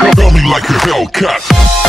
Feel me like a Hellcat.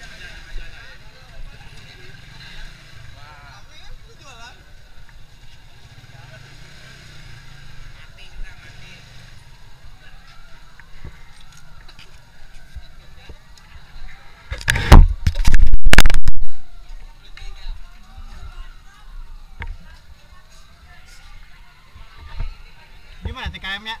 มาแต่ไกลไหมเนี่ย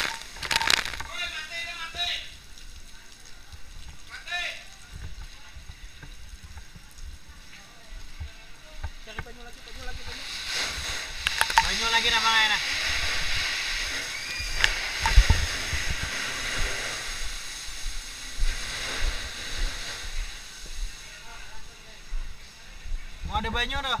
banyu tuh.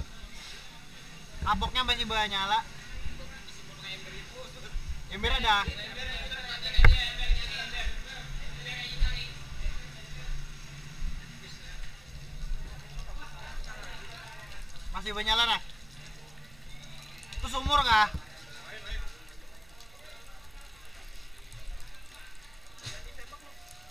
Kapoknya masih banyak nyala. Ember ada. Masih banyak nyala nah. Itu sumur kah?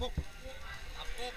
Kapok. Kapok.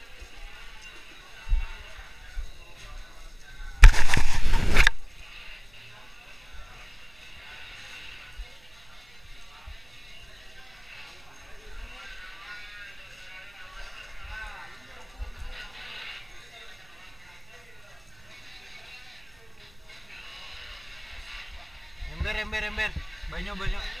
Ember, ember, ember. Banyak, banyak.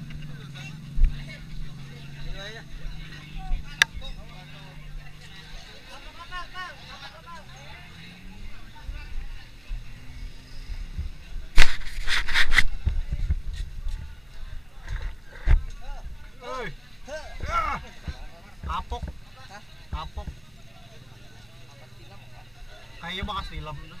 Kayaknya bekas film tuh.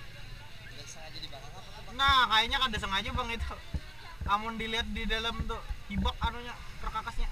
Nah, kayaknya kan sengaja bang itu. Namun dilihat di dalam tuh hibak anunya perkakasnya.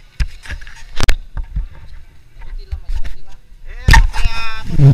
Eh, itu kayak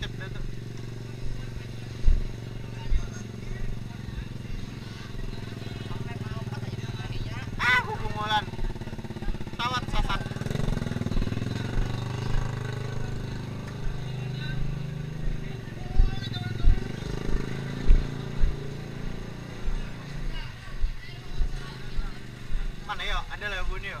Ada lah bunyi yo.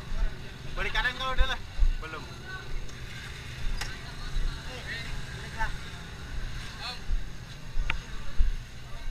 Balik kanan kalau udah lah. Belum.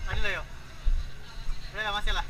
Ada lah yo. Udah lah masih lah.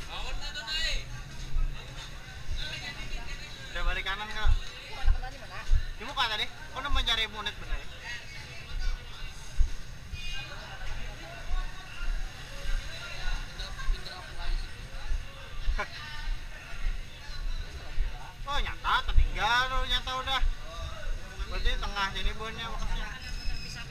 Udah balik kanan mana Di muka tadi. Kau udah mencari monet bener ya?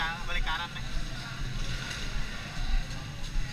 Kanan, balik nih.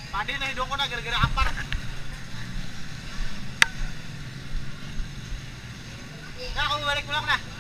Tadi nih gara-gara apar. Ya, kamu balik pulang dah.